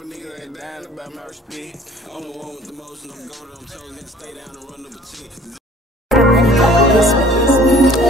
but niggas ain't dying about my respect. I'm the one with the most, and I'm golden. I'm chosen to stay down and run boutique.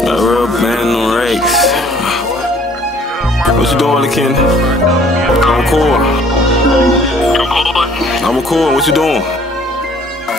A real band on rakes. What you doing, Lakin? I'm cool. I'm cool. What you doing?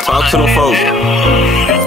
Talk to them folks.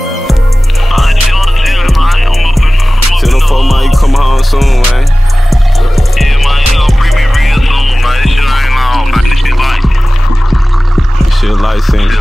Shit license.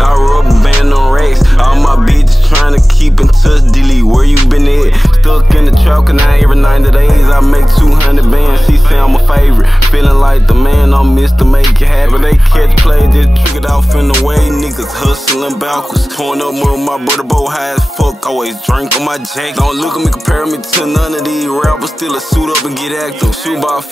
I rub a band on racks. All my bitches trying to keep in touch. Delete where you been at. Stuck in the truck and now every 90 days I make 200 bands. She say I'm a favorite. Feeling like the man I'm to make it happen. They catch play, just triggered off in the way. Niggas hustling backwards. Torn up with my brother, Bo high as fuck. Always drink on my jack. Don't look at me, compare me to none of these rappers. Still a suit up and get active. Shoebox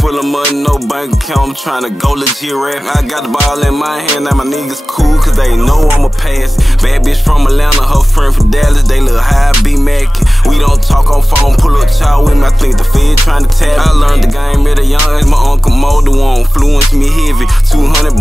full of money, no bank account. I'm trying to go legit rap. I got the ball in my hand, now my niggas cool, cause they know I'm a pass. Bad bitch from Atlanta, her friend I think the Fed trying to tap. I learned the game at a young age. My uncle Mo, the one influenced me heavy. 200 bow, gon' be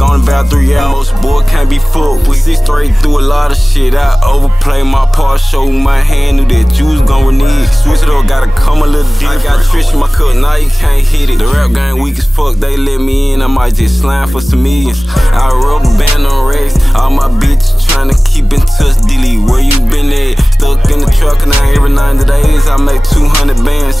gone about three hours. Boy, can't be fucked. We see straight through a lot of shit. I overplay my part, show my hand, knew that you was gon' renege. Switch it up, gotta come a little different. I got Trish in my cup, now you can't hit it. The rap game weak as fuck, they let me in. I might just slime for some millions. I rub band on race. All my bitches tryna keep in touch. Delete where you been at. Stuck in the truck, and now every 90 days I make 200 bands.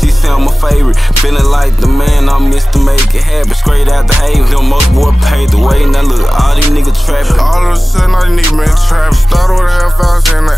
She I'm a favorite. Feeling like the man I miss to make it happen. Straight out the haven. Them most boy paid the way. Now look, all these niggas trapping. All of a sudden, I need me trap. Started with a half ounce in the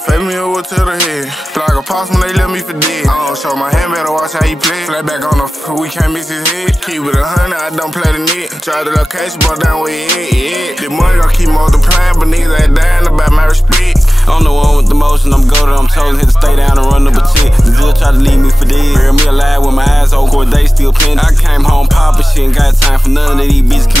fade me over to the head. Fly like a possum, they left me for dead. I don't show my hand, better watch how he play. Flat back on the f- we can't miss his head. Keep it a hundred, I don't play the net. Try the location, brought down where he at, yeah. The money gon' keep multiplying, but niggas ain't dying about my respect. I'm the one with the motion, I'm golden, I'm chosen here to stay down and run the boutique. The good try to leave me for dead. Hear me alive with my eyes open, they still pinned. I came home poppin' shit, ain't got time for none of these bitches. Keep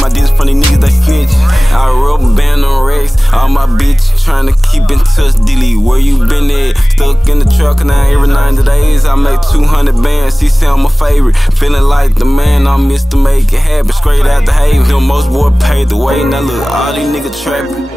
my distance from these niggas, that snitch. I rub band on racks, all my bitches tryna keep in touch. Delete where you been at. Stuck in the truck, and now every 90 days I make 200 bands. She I'm a favorite. Feeling like the man I miss to make it happen. Straight out the haven, them most boy paid the way. Now look, all these niggas trappin'.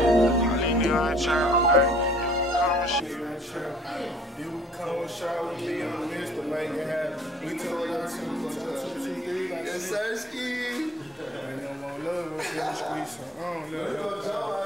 Yes, sir, Ain't no more love up in the so I don't love.